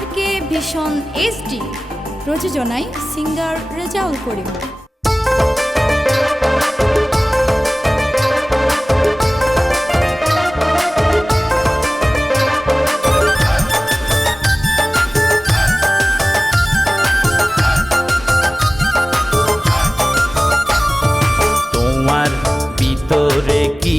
আর কে ভীষণ এইচডি প্রযোজনায় সিঙ্গার রেজাউল করিম।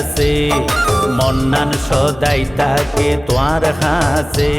আছে? মন্নান সদাই তাকে তোমার হাসে।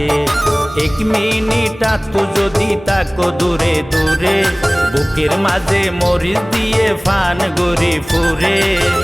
এক মিনিট তো যদি তাকো দূরে দূরে। বুকের মাঝে মরিচ দিয়ে ফান গড়ি ফুরে,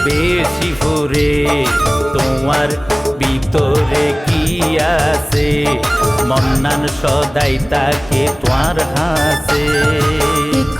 বেশি ফুরে। তোমার ভিতরে কি আছে? মন্নান সদাই তাকে তোমার হাসে।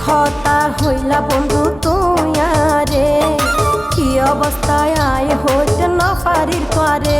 খতা হইলা বন্ধু তুয়ারে কি অবস্থায় আয় হইতে না পারির পারে?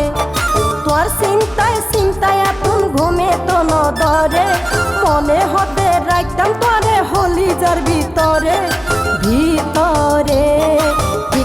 তোর চিন্তায় চিন্তায় এখন ঘুমে তো নদরে মনে হতে রাখতাম পরে হলি যার ভিতরে। ভিতরে কি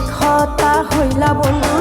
হইলা বন্ধু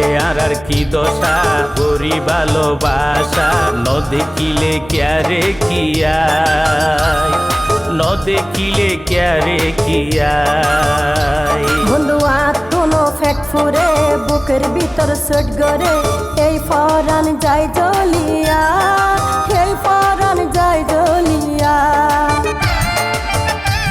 ওইয়ে আর আর কি দশা করি ভালোবাসা ন দেখিলে ক্যারে কিয়া। ন দেখিলে ক্যারে কিয়া। বন্ধু, আত্মনো ফেট ফুরে, বুকের ভিতর সেট গরে এই ফরান যাই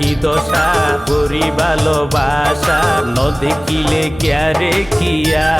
কি দশা গরি ভালোবাসা ন দেখিলে ক্যারে কিয়া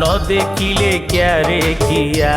ন দেখিলে ক্যারে কিয়া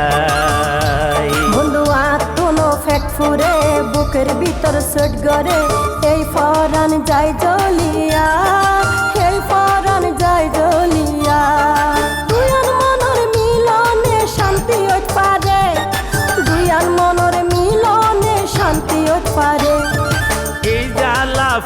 বন্ধু, আত্মনো ফ্যাট ফুরে, বুকের ভিতর সট গরে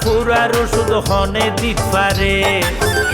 ফুরার ওষুধ হনে দিত পারে।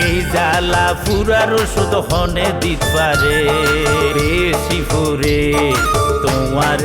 এই জ্বালা ফুরার ওষুধ হনে দিত পারে। বেশি ফুরে তোমার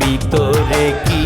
ভিতরে কি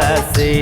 আছে?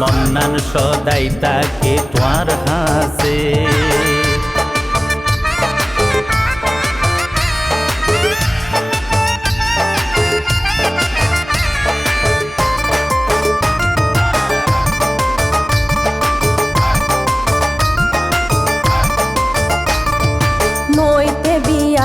মন্নান সদাই তাকে তোমার হাসে।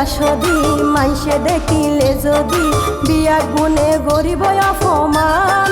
সদি মাইসে দেখিলে যদি বিয়া গুনে গরিব অপমান,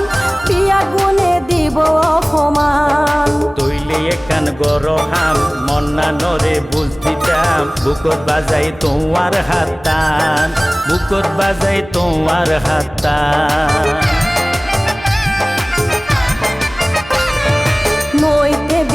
বিয়া গুনে দিব অপমান। তৈলে একান গরহাম মন্না নরে বুঝতিতাম বুকত বাজাই তোমার হাতান বুকত বাজাই তোমার হাতান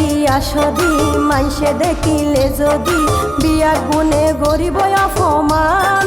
নইতে বিয়া সদি মাইসে দেখিলে যদি বিয়া গুনে গরিব অপমান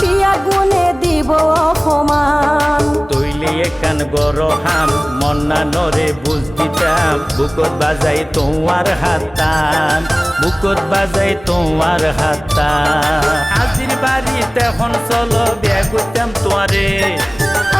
বিয়া গুনে দিব অপমান। তৈলে একান গরহাম মন্না নরে বুঝতিতাম বুকত বাজাই তোমার হাতান বুকত বাজাই তোমার হাতান। আজির বাড়িতে এখন চলো বিয়া করতাম তোমারে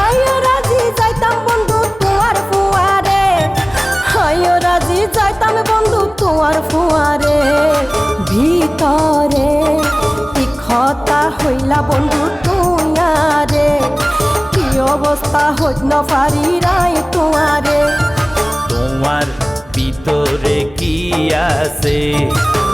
আয়ো রাজি যাইতাম বন্ধু তোমার ফুয়ারে, ভিতরে তিখতা হইলা বন্ধু তুয়ারে কি অবস্থা হইত ন পারি রাই তোমারে? তোমার ভিতরে কি আছে?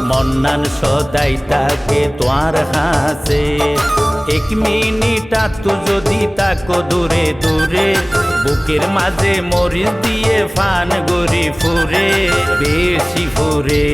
মন্নান সদাই তাকে তোমার হাসে। এক মিনিট তো যদি তাকো দূরে দূরে। বুকের মাঝে মরিচ দিয়ে ফান গড়ি ফুরে, বেশি ফুরে।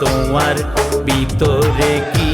তোমার ভিতরে কি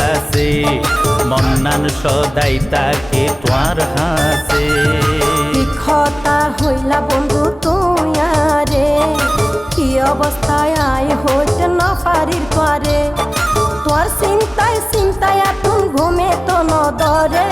আছে? মন্নান সদাই তাকে তোমার হাসে। তিখতা হইলা বন্ধু তুয়ারে কি অবস্থায় আয় হইতে না পারির পারে? তোর চিন্তায় চিন্তায় কদরে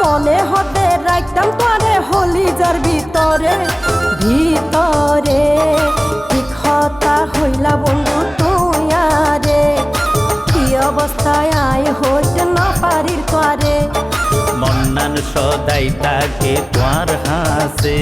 মনে হতে রাখতাম তরে হলিজার ভিতরে। ভিতরে কথা হইলা বন্ধু তুই আরে। কি অবস্থায় আয় হইতে না পারির করে মন্নান সদাই তাকে তোমার হাসে।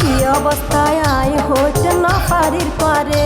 কি অবস্থায় আয় হইতে না পারির করে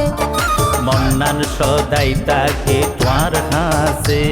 মন্নান সদাই তাকে তোমার হাসে।